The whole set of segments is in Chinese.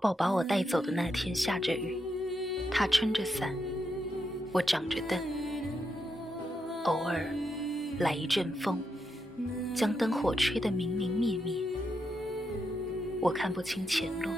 宝把我带走的那天下着雨，他撑着伞，我掌着灯。偶尔来一阵风，将灯火吹得明明灭灭。我看不清前路，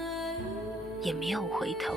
也没有回头。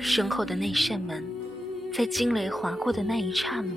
身后的那扇门，在惊雷划过的那一刹那，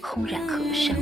轰然合上。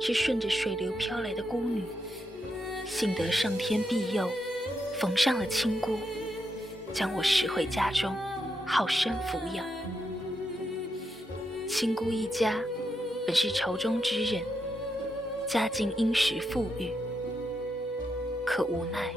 是顺着水流飘来的孤女。幸得上天庇佑，逢上了亲姑，将我拾回家中。好生抚养。亲姑一家本是朝中之人，家境殷实富裕，可无奈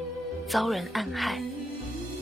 遭人暗害，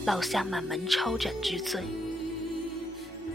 落下满门抄斩之罪。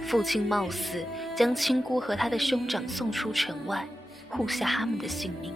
父亲冒死将亲姑和他的兄长送出城外，护下他们的性命。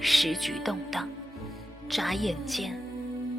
时局动荡，眨眼间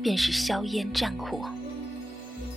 便是硝烟战火。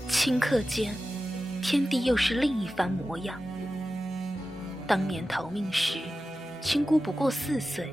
顷刻间，天地又是另一番模样。当年逃命时，青姑不过四岁。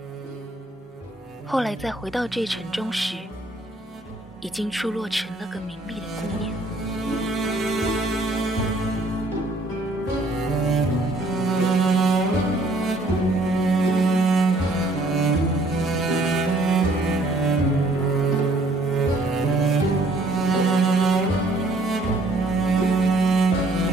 后来再回到这城中时，已经出落成了个明丽的姑娘。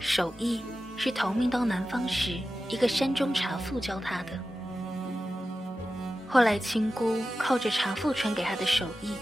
手艺是逃命到南方时，一个山中茶妇教他的。后来亲姑靠着茶妇传给他的手艺，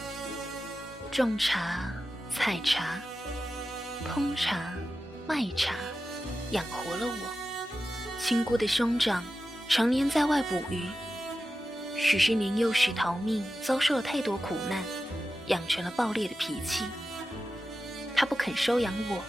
种茶、采茶、烹茶、卖茶，养活了我。亲姑的兄长常年在外捕鱼，许是年幼时逃命，遭受了太多苦难，养成了暴烈的脾气。他不肯收养我。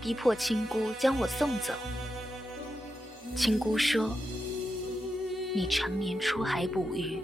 逼迫亲姑将我送走。亲姑说：“你常年出海捕鱼，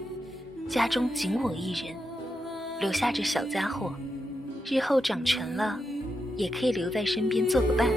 家中仅我一人，留下这小家伙，日后长成了，也可以留在身边做个伴。”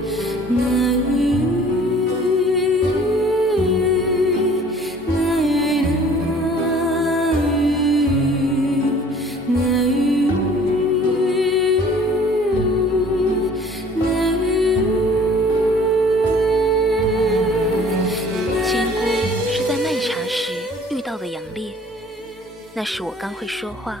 那时我刚会说话，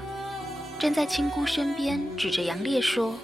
站在亲姑身边，指着杨烈说：“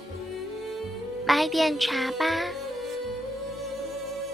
买点茶吧。”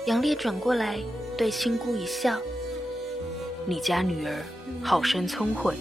杨烈转过来对亲姑一笑：“你家女儿好生聪慧。”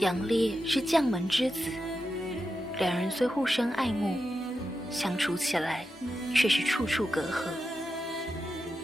杨烈是将门之子，两人虽互生爱慕，相处起来却是处处隔阂。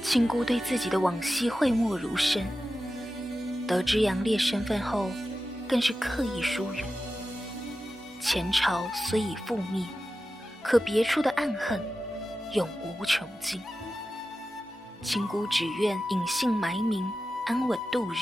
亲姑对自己的往昔讳莫如深。得知杨烈身份后，更是刻意疏远。前朝虽已覆灭，可别处的暗恨永无穷尽。青姑只愿隐姓埋名，安稳度日，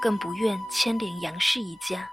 更不愿牵连杨氏一家。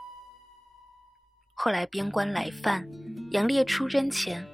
后来边关来犯，杨烈出征前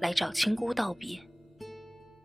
来找亲姑道别，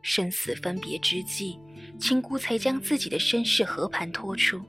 生死分别之际，亲姑才将自己的身世和盘托出。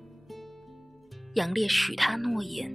杨烈许他诺言，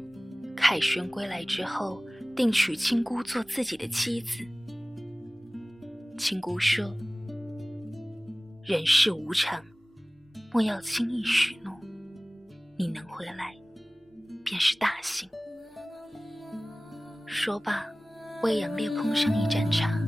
凯旋归来之后，定娶亲姑做自己的妻子。亲姑说：“人世无常，莫要轻易许诺。你能回来，便是大幸。”说罢，为杨烈烹上一盏茶。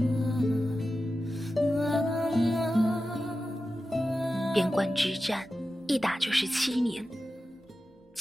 边关之战，一打就是七年。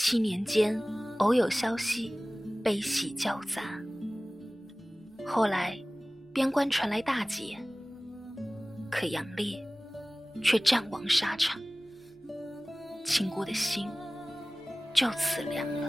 七年间，偶有消息，悲喜交杂。后来，边关传来大捷，可杨烈却战亡沙场，亲姑的心就此凉了。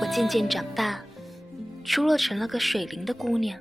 我渐渐长大，出落成了个水灵的姑娘。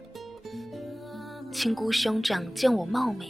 亲姑兄长见我貌美，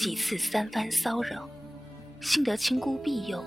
几次三番骚扰，幸得亲姑庇佑，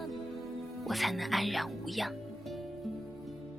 我才能安然无恙。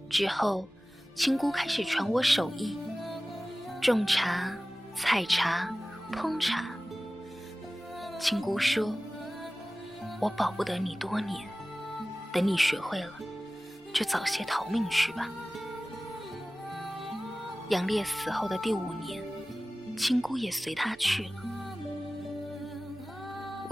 之后，亲姑开始传我手艺，种茶、采茶、烹茶。亲姑说：“我保不得你多年，等你学会了，就早些逃命去吧。”杨烈死后的第五年，亲姑也随他去了。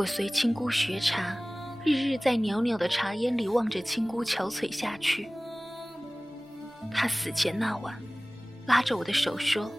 我随亲姑学茶，日日在袅袅的茶烟里望着亲姑憔悴下去。他死前那晚，拉着我的手说：“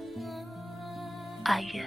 阿月，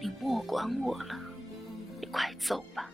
你莫管我了，你快走吧。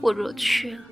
我若去了，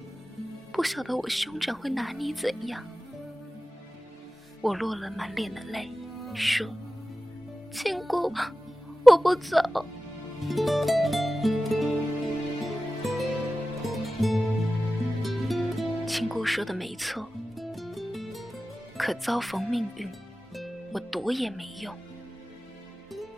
不晓得我兄长会拿你怎样。”我落了满脸的泪，说：“亲姑，我不走。”说的没错。可遭逢命运，我躲也没用。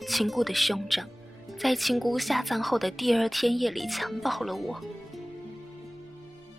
亲姑的兄长，在亲姑下葬后的第二天夜里强暴了我。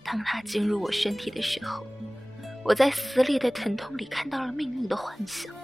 当他进入我身体的时候，我在撕裂的疼痛里看到了命运的幻想。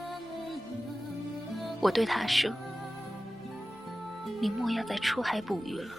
我对他说：“你莫要再出海捕鱼了，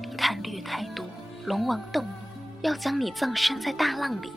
你贪掠太多，龙王动怒，要将你葬身在大浪里。”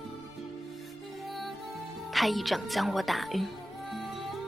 他一掌将我打晕，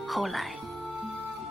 后来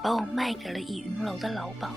把我卖给了倚云楼的老鸨。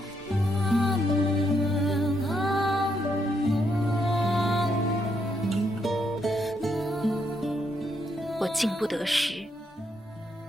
我进不得食，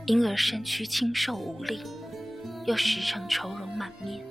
因而身躯清瘦无力，又时常愁容满面。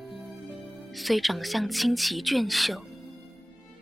虽长相清奇俊秀，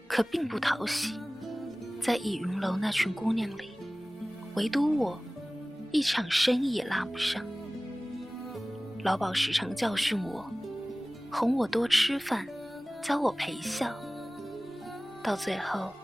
可并不讨喜。在倚云楼那群姑娘里，唯独我。一场生意也拉不上。老鸨时常教训我，哄我多吃饭，教我陪笑。到最后，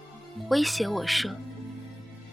威胁我说：“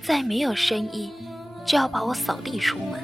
再没有生意，就要把我扫地出门。”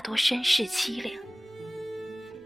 多身世凄凉，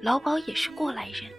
老鸨也是过来人，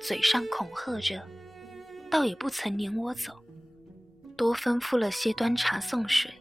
嘴上恐吓着，倒也不曾撵我走，多吩咐了些端茶送水、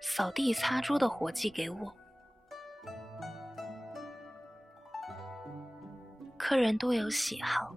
扫地擦桌的活计给我。客人多有喜好，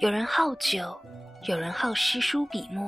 有人好酒，有人好诗书笔墨，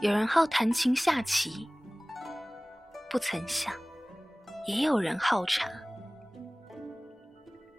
有人好弹琴下棋。不曾想。也有人好茶，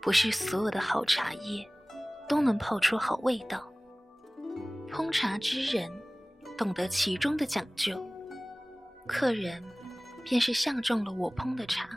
不是所有的好茶叶都能泡出好味道。烹茶之人懂得其中的讲究，客人便是相中了我烹的茶，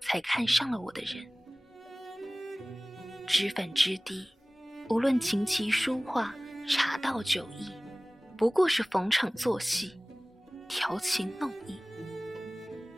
才看上了我的人。脂粉之地，无论琴棋书画、茶道酒艺，不过是逢场作戏，调情弄意。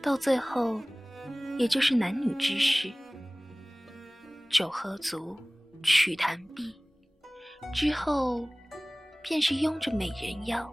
到最后，也就是男女之事。酒喝足，曲弹毕，之后便是拥着美人腰，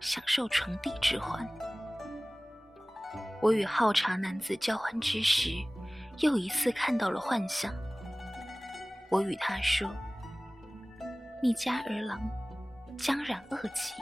享受床地之欢。我与好茶男子交欢之时，又一次看到了幻象。我与他说：“你家儿郎将染恶疾。”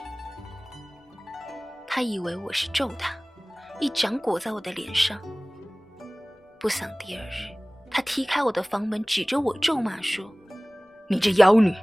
他以为我是咒他。一掌裹在我的脸上。不想第二日，他踢开我的房门，指着我咒骂说：“你这妖女，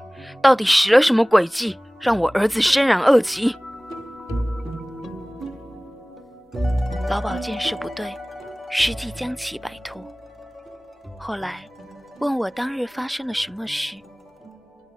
到底使了什么诡计，让我儿子身染恶疾？”老鸨见势不对，实际将其摆脱。后来问我当日发生了什么事，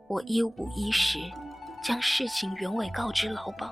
我一五一十将事情原委告知老鸨。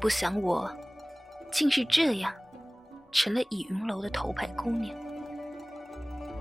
不想我，竟是这样，成了倚云楼的头牌姑娘。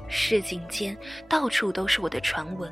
市井间到处都是我的传闻，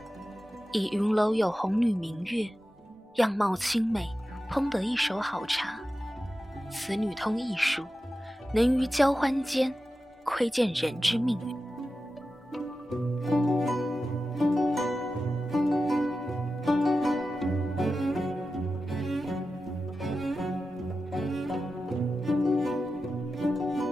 倚云楼有红女明月，样貌清美，烹得一手好茶。此女通艺术，能于交欢间窥见人之命运。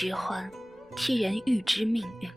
之欢，替人预知命运。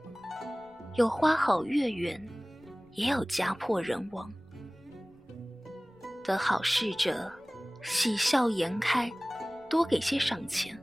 有花好月圆，也有家破人亡。得好事者，喜笑颜开，多给些赏钱；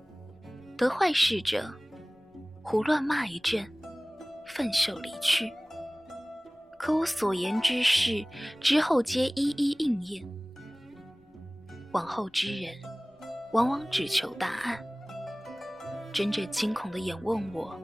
得坏事者，胡乱骂一阵，愤袖离去。可我所言之事，之后皆一一应验。往后之人，往往只求答案。睁着惊恐的眼问我：“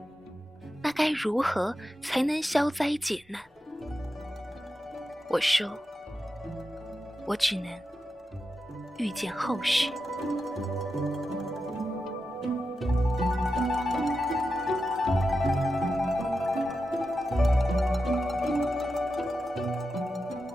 那该如何才能消灾解难？”我说：“我只能预见后事。”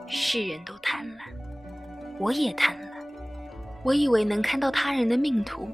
世人都贪婪，我也贪婪。我以为能看到他人的命途。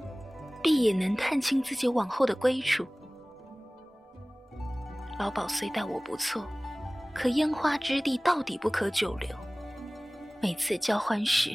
必也能探清自己往后的归处。老鸨虽待我不错，可烟花之地到底不可久留。每次交欢时，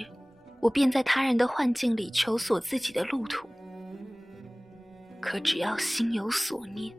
我便在他人的幻境里求索自己的路途。可只要心有所念，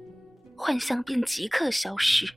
幻象便即刻消失。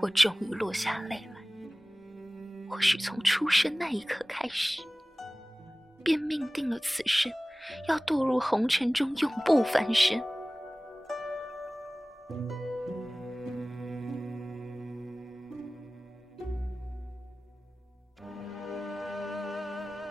我终于落下泪来。或许从出生那一刻开始，便命定了此生。要堕入红尘中，永不翻身。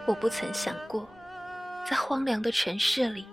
我不曾想过，在荒凉的城市里，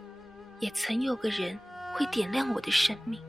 也曾有个人会点亮我的生命。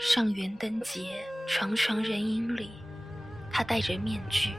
上元灯节，床床人影里，他戴着面具，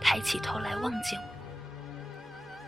抬起头来望见我。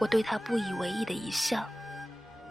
我对他不以为意的一笑。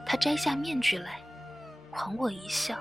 他摘下面具来，还我一笑。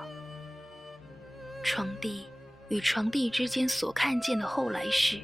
床帝与床帝之间所看见的后来事，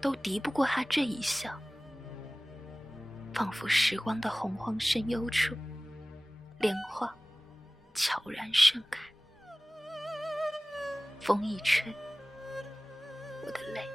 都敌不过他这一笑。仿佛时光的洪荒深幽处，莲花悄然盛开。风一吹，我的泪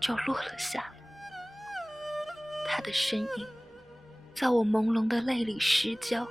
就落了下来。他的身影。在我朦胧的泪里失焦，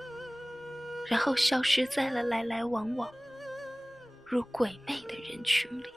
然后消失在了来来往往如鬼魅的人群里。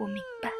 我明白，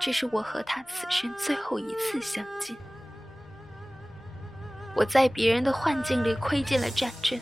这是我和他此生最后一次相见。我在别人的幻境里窥见了战争，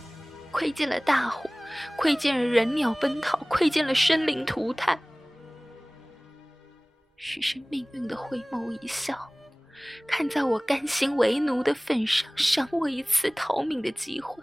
窥见了大火，窥见了人鸟奔逃，窥见了生灵涂炭。许是命运的回眸一笑。看在我甘心为奴的份上，赏我一次逃命的机会。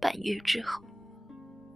半月之后，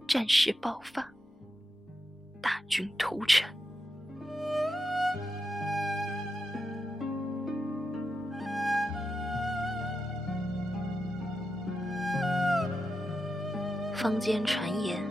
战事爆发，大军屠城。坊间传言，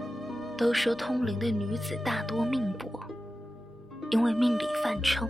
都说通灵的女子大多命薄，因为命里犯冲。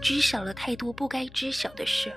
知晓了太多不该知晓的事，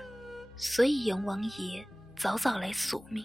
所以阎王爷早早来索命。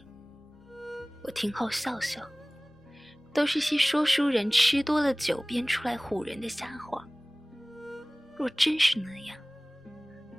我听后笑笑，都是些说书人吃多了酒编出来唬人的瞎话。若真是那样，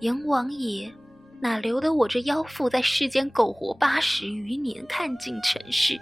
阎王爷哪留得我这妖妇在世间苟活八十余年，看尽尘世？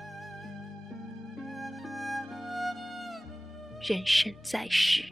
人生在世，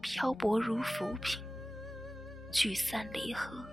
漂泊如浮萍。聚散离合，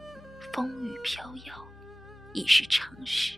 风雨飘摇，已是常事。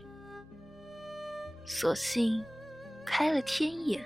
所幸开了天眼，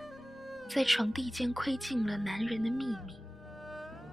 在床地间窥尽了男人的秘密，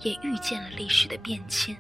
也遇见了历史的变迁，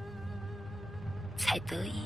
才得以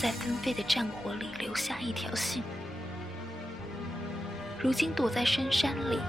在纷飞的战火里留下一条信。如今躲在深山里，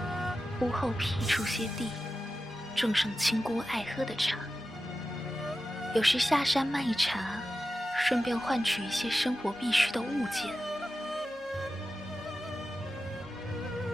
屋后辟出些地，种上亲姑爱喝的茶。有时下山卖茶，顺便换取一些生活必需的物件。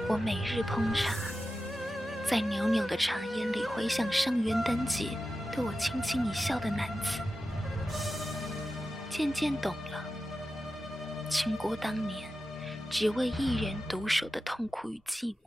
我每日烹茶，在袅袅的茶烟里回想上元灯节对我轻轻一笑的男子，渐渐懂了，秦国当年只为一人独守的痛苦与寂寞。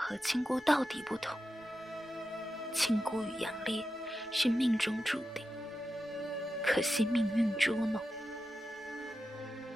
和亲姑到底不同。亲姑与杨烈是命中注定，可惜命运捉弄。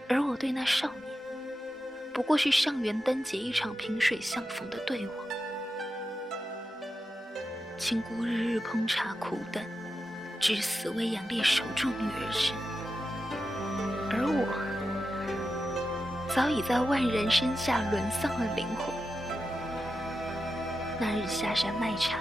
而我对那少年，不过是上元灯节一场萍水相逢的对望。亲姑日日烹茶苦等，至死为杨烈守住女儿身，而我早已在万人身下沦丧了灵魂。那日下山卖茶，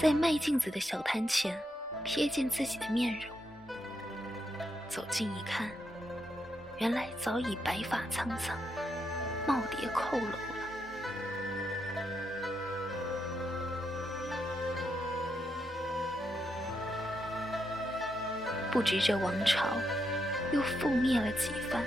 在卖镜子的小摊前，瞥见自己的面容。走近一看，原来早已白发苍苍，耄耋佝偻了。不知这王朝又覆灭了几番，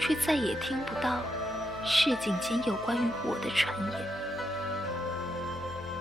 却再也听不到市井间有关于我的传言。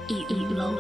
一玉楼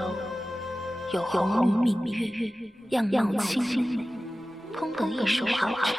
有红明月，样样清美，烹得一手好茶。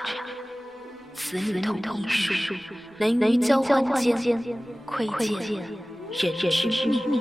此女同艺术，能于交换间窥见人之秘密。